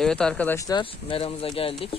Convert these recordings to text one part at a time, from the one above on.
Evet arkadaşlar meramıza geldik.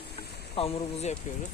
Hamurumuzu yapıyoruz.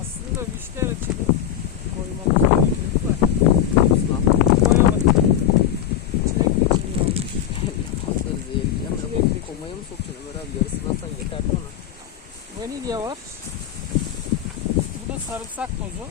Aslında vişne reçeli koymalı komaya mı sokacaksın Ömer abi? Yarısını atsan yeter bana. Vanilya var. Bu da sarımsak tozu.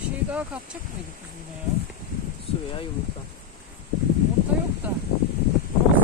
Bir şey daha katacak mıydık biz buna ya? Su veya yumurta. Yok da.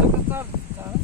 Katardık bir tane.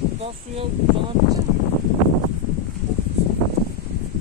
Şuradan suya uzanabilecek miyim?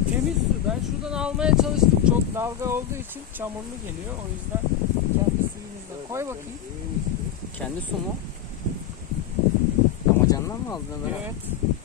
Temiz su. Ben şuradan almaya çalıştım. Çok dalga olduğu için çamurlu geliyor. O yüzden kendi suyumuzla. Koy bakayım. Kendi su mu? Damacandan mı aldın? Evet.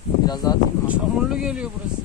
Biraz daha atayım mı? Çamurlu geliyor burası.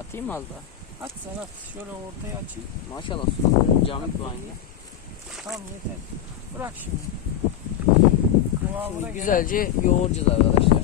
Atayım mı az daha? At sen at. Şöyle ortaya açayım. Maşallah su. Cam gibi aynı. Tamam yeter. Bırak şimdi. Şimdi güzelce yoğuracağız arkadaşlar.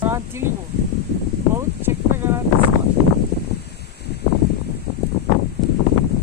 Garantili bu. Balık çekme garantisi var.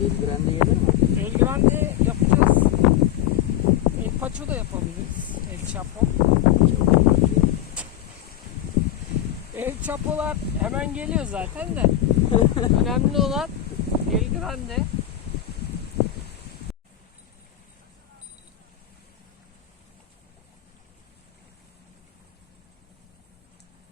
El grande gelir mi? El grande yapacağız. El paço da yapabiliriz. El chapo. El chapolar hemen geliyor zaten de. Önemli olan el grande.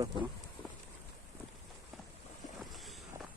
Bırak onu.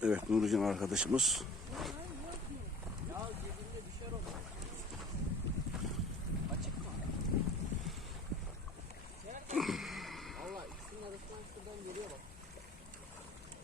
Evet Nurcan arkadaşımız.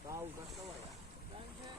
Daha uzakta var ya. Bence?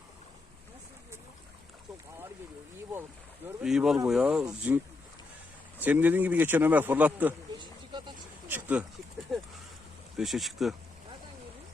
Çok ağır geliyor. İyi balık. Görmedin İyi balık o ya. Zin... Senin dediğin gibi geçen Ömer fırlattı. Çıktı. Beşe çıktı. Nereden geliyor?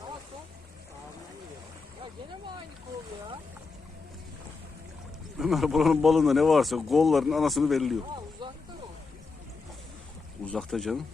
Sağa sol. Sağından geliyor. Ya gene mi aynı kol ya? Ömer buranın balığında ne varsa golların anasını belliyor. Uzakta mı? Uzakta canım.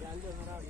Geldi Ömer abi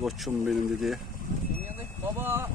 koçum benim dedi. Baba.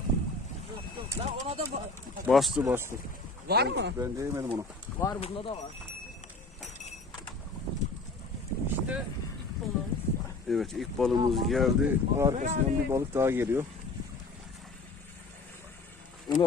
Lan ona da var. Bastı bastı. Var mı? Ben değmedim ona. Var bunda da var. İşte ilk balığımız. Evet ilk balığımız geldi. Arkasından bir balık daha geliyor.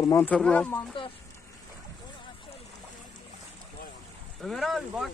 Mantarını al. Ömer mantar. Ömer abi bak.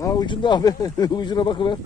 Ha ucunda abi. Ucuna bakıver.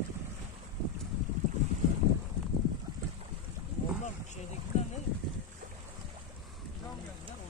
Onlar şeydekiler ne?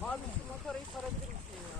Abi şu makarayı sarabilir misin ya?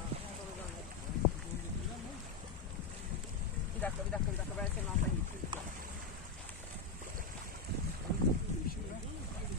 Bir dakika bir dakika bir dakika ben senin alttan geçeyim.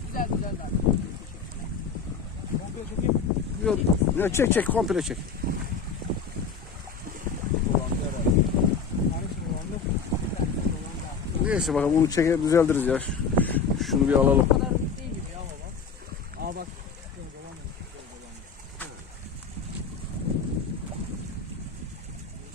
Güzel güzel güzel. Yok. Ya çek çek komple çek. Neyse bakalım onu çeker düzeldiriz ya. Şu- Şunu bir alalım. Aa bak. Yok, olamaz, yok, olamaz.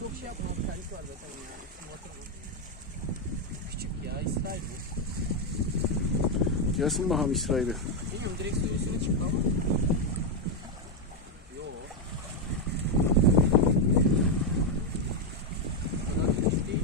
Çok şey yapma. Terlik var zaten. ya. Küçük ya. İsrail bu. Gelsin bakalım İsrail'i. Bilmiyorum direkt suyun üstüne çıktı ama. Yo. O kadar küçük değil.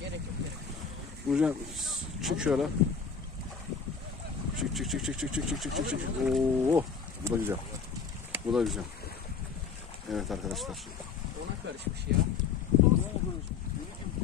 Gerek yok gerek. Nurcan çık şöyle. Çık çık çık çık çık çık çık çık çık çık. Oo, bu da güzel. Bu da güzel. Evet arkadaşlar. Ona karışmış ya.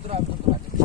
Dur abi dur. Ee,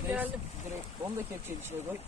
şöyle. Geldim. Direkt onu da kepçenin içine koy.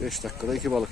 5 dakikada iki balık.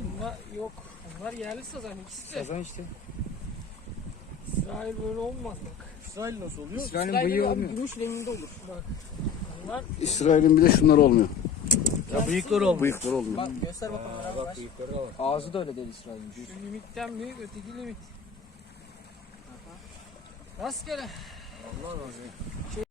Bunlar yok. Bunlar yerli sazan ikisi de. Sazan işte. İsrail böyle olmaz bak. İsrail nasıl oluyor? İsrail'in İsrail'de bıyığı olmuyor. gümüş renginde olur. Bak. Bunlar İsrail'in bir de şunlar olmuyor. Ya bıyıkları olmuyor. Bıyıklar olmuyor. Bak göster bakalım beraber. Bak bıyıkları da var. Ağzı da öyle değil İsrail'in. şu limitten büyük öteki limit. Rastgele. Allah razı olsun.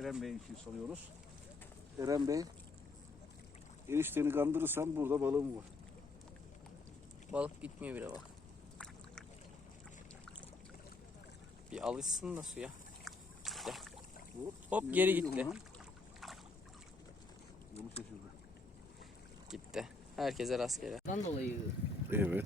Eren Bey için soruyoruz. Eren Bey, enişteni kandırırsam burada balığım var. Balık bitmiyor bile bak. Bir alışsın da suya. Hop geri gitti. Bunu şaşırdı. Gitti. Herkese rastgele. Bundan dolayı Evet.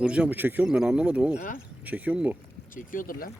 Nurcan bu çekiyor mu ben anlamadım oğlum. Ha? Çekiyor mu bu? Çekiyordur lan.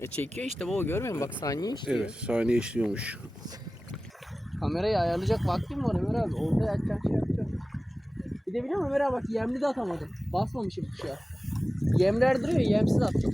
E çekiyor işte baba görmüyor musun? Bak saniye işliyor. Evet saniye işliyormuş. Kamerayı ayarlayacak vaktim var Ömer abi. Orada açacağım şey yapacağım. Bir de biliyor musun Ömer abi bak yemli de atamadım. Basmamışım kuşa. Yemler duruyor yemsiz attım.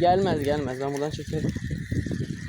Gelmez gelmez ben buradan çekerim.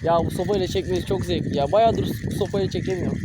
Ya bu sopayla çekmesi çok zevkli ya. Bayağıdır bu sopayla çekemiyorum.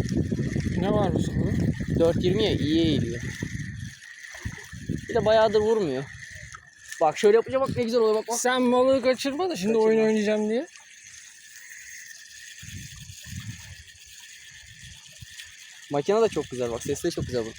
ne var bu sabah? 4.20'ye iyi eğiliyor. Bir de bayağıdır vurmuyor. Bak şöyle yapınca bak ne güzel oluyor bak bak. Sen balığı kaçırma da şimdi Kaçırmam. oyun oynayacağım diye. Makine de çok güzel bak sesi de çok güzel bu.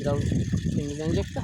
Biraz temizlenecek de.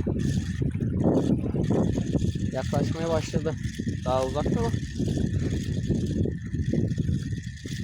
Yaklaşmaya başladı. Daha uzakta ama.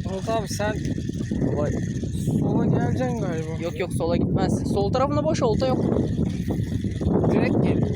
Murat abi sen Vay. sola geleceksin galiba. Yok yok sola gitmez. Sol tarafında boş olta yok. Direkt geliyor.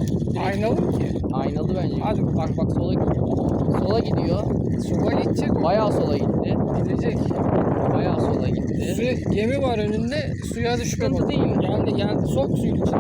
Aynalı mı ki? Aynalı bence. Hadi Bak bak sola sola gidiyor. Sola gidecek. Bayağı sola gitti. Gidecek. Bayağı sola gitti. Su, gemi var önünde. Suya düştü Sıkıntı değil mi? Geldi geldi. Sok suyun içine.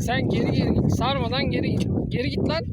Sen geri geri git. Sarmadan geri git. Geri git lan.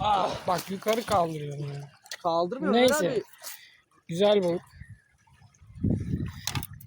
Ah, bak yukarı kaldırıyorum ya. Kaldırmıyor Neyse. Abi. Güzel balık.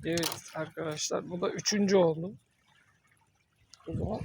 Evet arkadaşlar bu da üçüncü oldu. O zaman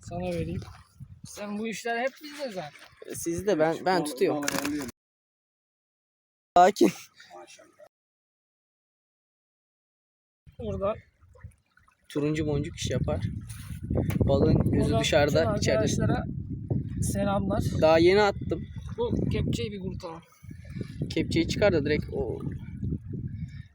sana vereyim. Sen bu işler hep bizde zaten. Sizi de ben ben tutuyorum. Sakin. Burada Turuncu boncuk iş yapar. Balığın gözü Buradan dışarıda, bütün içeride. Arkadaşlara selamlar. Daha yeni attım. Bu kepçeyi bir kurtaralım. Kepçeyi çıkar da direkt o.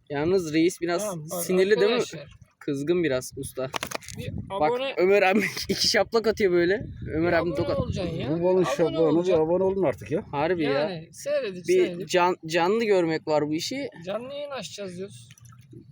Yalnız reis biraz Tamam, bak sinirli değil mi? arkadaşlar, Kızgın biraz usta. Bir Bak abone, Ömer abi iki şaplak atıyor böyle. Ömer abi tokat. Bu balın Abone şablonu bir abone olun artık ya. Harbi ya. Yani seyredip Bir seyredip can, canlı görmek var bu işi. canlı yayın açacağız diyoruz.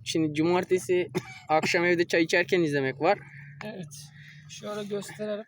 Şimdi cumartesi akşam evde çay içerken izlemek var. Evet. Şöyle gösterelim.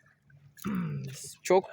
Çok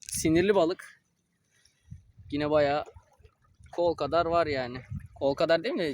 sinirli balık. Yine bayağı kol kadar var yani. Kol kadar değil mi?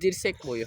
Dirsek boyu.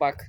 Bak.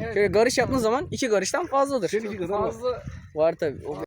Evet. Şöyle garış yaptığın zaman iki garıştan fazladır. Kadar var. Fazla Var tabi. O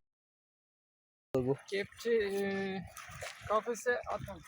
kepçe e, kafese atalım.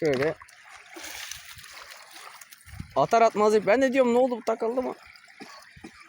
şöyle. Atar atmaz. Ben de diyorum ne oldu bu takıldı mı?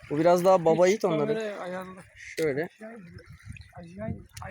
Bu biraz daha baba yiğit onları. Şöyle.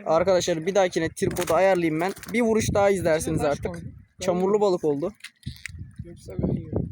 Arkadaşlar bir dahakine tripodu ayarlayayım ben. Bir vuruş daha izlersiniz artık. Çamurlu balık oldu. Yoksa ben yiyorum.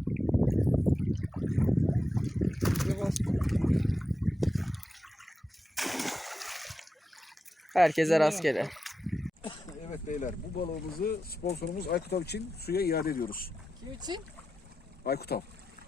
Herkese rastgele. Evet beyler bu balığımızı sponsorumuz Aykut Av için suya iade ediyoruz. Kim için? Aykut Av.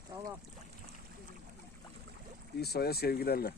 Tamam. İsa'ya sevgilerle.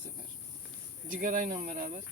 Sefer. Cigarayla beraber.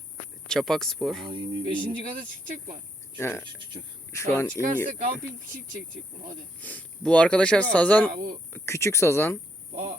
Çapak Spor. Beşinci kata çıkacak mı? He, Çıkacak. Şu an çıkarsa iyi. kamping pişik çekecek bunu hadi. Bu arkadaşlar Yok sazan, ya, bu, küçük sazan. aa,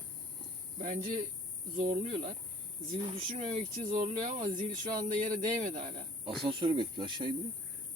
bence zorluyorlar. Zil düşürmemek için zorluyor ama zil şu anda yere değmedi hala. Asansörü bekliyor aşağı indi.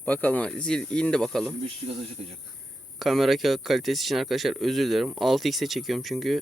Bakalım zil indi bakalım. 25 gaza çıkacak. Kamera ka- kalitesi için arkadaşlar özür dilerim. 6x'e çekiyorum çünkü.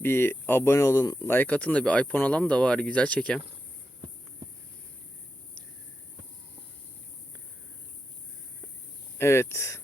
Bir abone olun, like atın da bir iPhone alalım da var güzel çekem. Evet.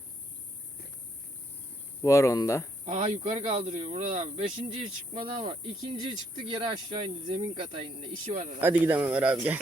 Var onda. Aha yukarı kaldırıyor burada abi. Beşinciye çıkmadı ama ikinciye çıktık yere aşağı indi. Zemin kata indi. İşi var herhalde. Hadi gidelim Ömer abi gel.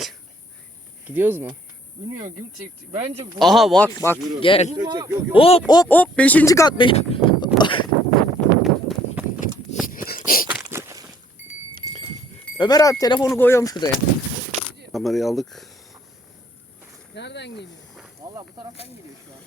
Gidiyoruz mu? Bilmiyorum kim çekti. Bence bu Aha bak bak gel. Hop hop hop 5. kat be. Ömer abi telefonu koyuyorum şuraya. Kamerayı aldık. Nereden geliyor? Valla bu taraftan geliyor şu an.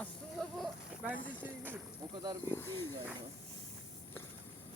Aslında bu bence şey değil. O kadar büyük değil galiba.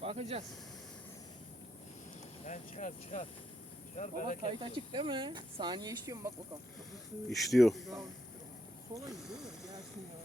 Bakacağız. Yani çıkar çıkar. Çıkar Baba bereket. kayıt açık değil mi? Saniye işliyor mu bak bakalım. İşliyor. Sola gidiyor mu? Gelsin ya.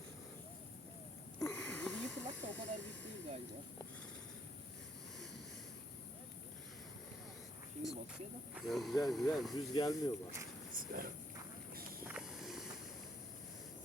Yediği fırlat da o kadar büyük değil galiba. Şimdi bakıyor da. Ya güzel güzel düz gelmiyor bak.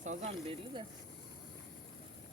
Sazan belli de.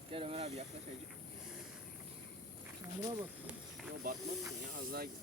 Gel Ömer abi yaklaş azıcık. Çamura bak. Yo bakmazsın ya az daha git.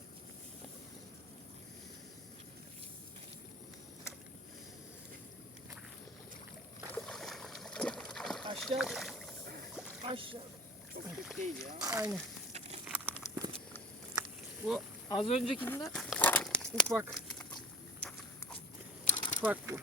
Aşağı. Aşağı. Çok büyük değil ya. Aynen. Bu az öncekinden ufak. Ufak bu.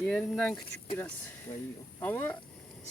Diğerinden küçük biraz. Ama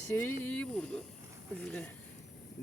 şeyi iyi vurdu. Zile.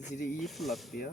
Zili iyi fırlattı ya.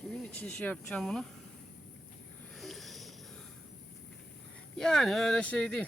Kimin için şey yapacağım bunu? Yani öyle şey değil.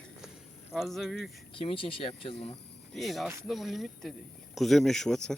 Fazla büyük Kim için şey yapacağız bunu? değil. Aslında bu limit de değil. Kuzey Meşrubat.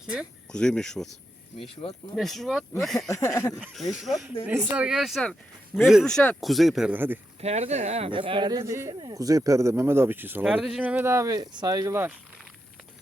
Kim? Kuzey Meşrubat. Meşrubat mı? Meşrubat mı? Meşrubat ne? Neyse arkadaşlar. Mefruşat. Kuzey perde hadi. Perde ha. Perdeci. Kuzey perde Mehmet abi için salalım. Perdeci Mehmet abi saygılar.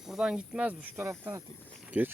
Buradan gitmez bu şu taraftan atayım. Geç.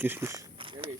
Geç geç. Evet.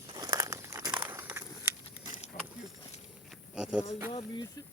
At at. Biraz daha büyüsün.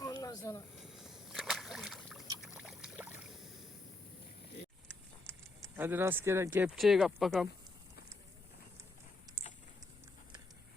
Ondan sonra. Hadi rastgele kepçeyi kap bakalım.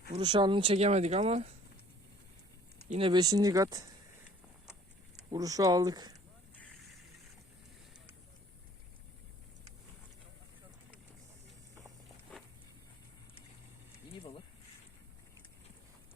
Vuruş anını çekemedik ama yine 5. kat vuruşu aldık. İyi balık.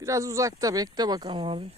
Biraz uzakta bekle bakalım abi.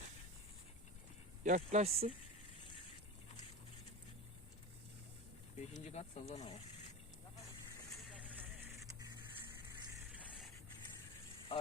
Yaklaşsın. Beşinci kat sazan hava.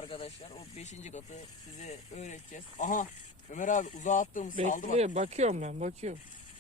Arkadaşlar o beşinci katı size öğreteceğiz. Aha Ömer abi uzağa attığımız saldı bak. Bekle bakıyorum ben bakıyorum.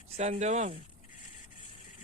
Sen devam et.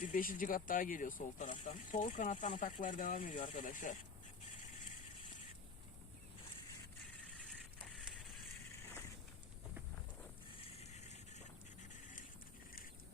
Bir beşinci kat daha geliyor sol taraftan. Sol kanattan ataklar devam ediyor arkadaşlar.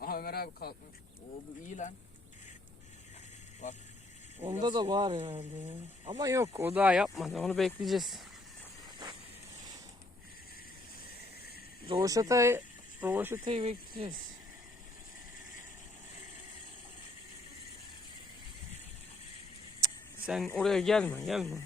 Aha Ömer abi kalkmış. Oo bu iyi lan. Onda da var herhalde ya. Ama yok o daha yapmadı. Onu bekleyeceğiz. Roşata'yı Rovaşatayı bekleyeceğiz. Sen oraya gelme, gelme.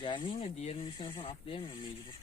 Gelmeyin de diğerinin üstüne falan atlayamıyorum mecbur.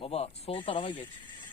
Baba sol tarafa geç.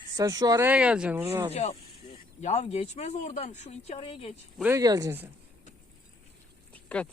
Sen şu araya geleceksin Orhan iki abi. Ya geçmez oradan. Şu iki araya geç. Buraya geleceksin sen. Dikkat.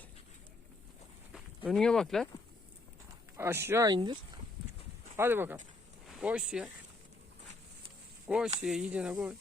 Önüne bak lan. Aşağı indir. Hadi bakalım. Koy suya. Koy suya iyicene koy.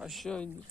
Aşağı indir.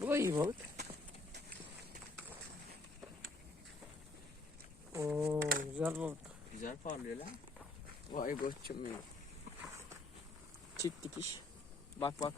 Bu da iyi balık. Oo güzel balık. Güzel parlıyor lan. Vay koçum ya. Çift dikiş. Bak bak.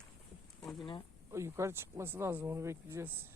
O yine O yukarı çıkması lazım onu bekleyeceğiz.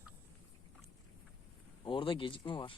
orada gecikme var.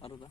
Arada.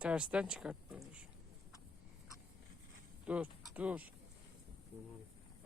Tersten çıkartmıyormuş. Dur, dur.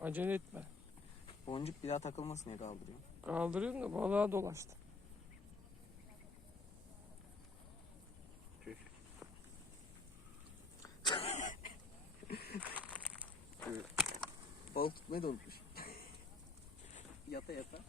Acele etme. Boncuk bir daha takılmasın diye kaldırıyorum. Kaldırıyorum da balığa dolaştı. Balık tutmayı da unutmuş. yata yata.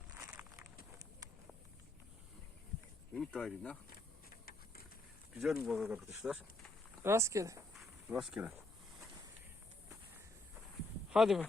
Ümit dahilinde. Güzel bir balık arkadaşlar. Rastgele. Rastgele. Hadi bak.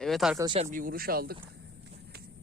Evet arkadaşlar bir vuruş aldık.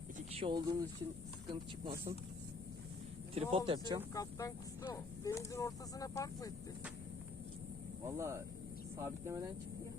İki kişi olduğumuz için sıkıntı çıkmasın. Tripod yapacağım. Kaptan kustu denizin ortasına park mı etti? Valla sabitlemeden çıktı ya.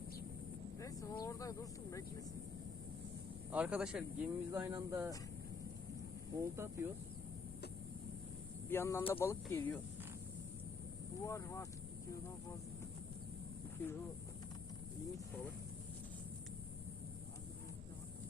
Neyse o orada dursun beklesin. Arkadaşlar gemimizde aynı anda volta atıyoruz. Bir yandan da balık geliyor. Bu var var. Kilodan fazla. Kilo limit balık.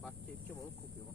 Bak kepçe balık kokuyor bak.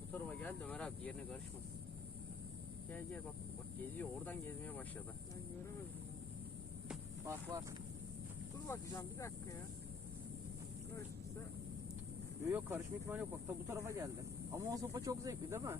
Bu tarafa gel de Ömer abi yerine karışmasın. Gel gel bak bak geziyor oradan gezmeye başladı. Ben göremedim. Bak var. Dur bakacağım bir dakika ya. Karıştıysa Yok yok karışma ihtimali yok bak ta bu tarafa geldi. Ama o sopa çok zevkli değil mi?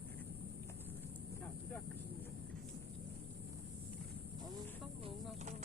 ya bir dakika şimdi. Anlatırsam da ondan sonra.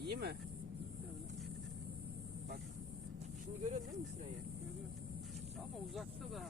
İyi mi? Bak. Şimdi görüyorsun değil mi sırayı? Görüyorum. Ama uzakta da.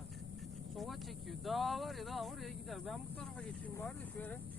Sola çekiyor. Dağ var ya dağ oraya gider. Ben bu tarafa geçeyim bari şöyle.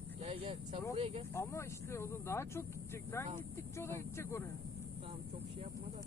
Sen Yok. buraya gel. Ama işte o da daha çok gidecek. Ben Tamam. gittikçe o da Tamam. gidecek oraya. Tamam çok şey yapma da.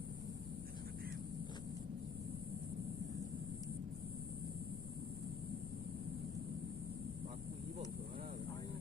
Bak bu iyi balık Ömer abi. Aynen.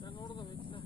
Sen orada bekle.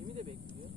Yemi de bekliyor.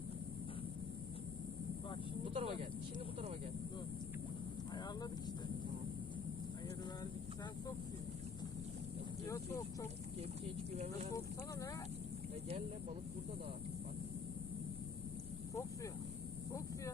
Bak şimdi Bu tarafa gel. Şimdi bu tarafa gel. Ayarladık işte. Ayarı verdik. Sen sok diyor. Ya sok çabuk. Kepçe hiç Ya güvenmeden. soksana ne? Ya gel le balık burada da. Bak. Sok suya. Sok suya.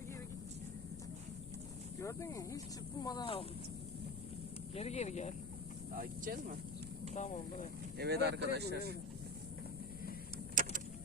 Geri geri git. Gördün mü? Hiç çırpınmadan aldım. Geri geri gel. Daha gideceğiz mi? Tamam bırak. Evet Bırak, arkadaşlar.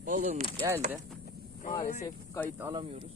Balığımız geldi. Maalesef kayıt alamıyoruz.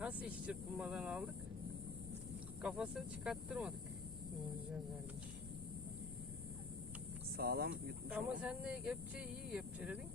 Nasıl hiç çırpınmadan aldık? Kafasını çıkarttırmadık. Güzel vermiş. Sağlam yutmuş Ama ama. sen de kepçeyi iyi kepçeledin.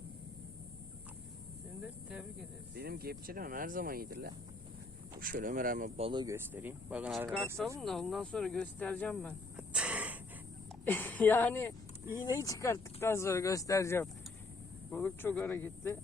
Tebrik ederiz. Benim kepçelerim her zaman iyidir la. Şöyle Ömer abi balığı göstereyim. Bakın arkadaşlar. Çıkartalım da ondan sonra göstereceğim ben. yani iğneyi çıkarttıktan sonra göstereceğim. Balık çok hareketli.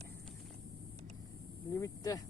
Limitte.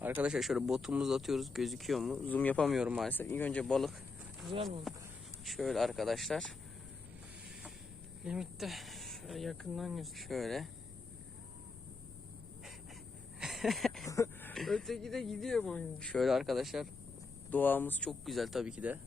Arkadaşlar şöyle botumuzu atıyoruz gözüküyor mu? Zoom yapamıyorum maalesef. İlk önce balık Güzel balık. şöyle arkadaşlar. Limitte. Şöyle yakından göster. Şöyle. Öteki de gidiyor boyunca. Şöyle arkadaşlar. Doğamız çok güzel tabii ki de.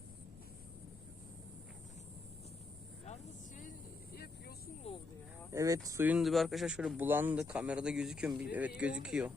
Yalnız şey hep yosun doldu ya. Evet suyun dibi arkadaşlar şöyle bulandı. Kamerada gözüküyor mu? Evet gözüküyor.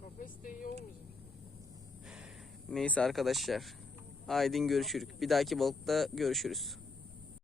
Kafes de iyi olmayacak. Neyse arkadaşlar. Haydi görüşürüz. Bir dahaki balıkta görüşürüz.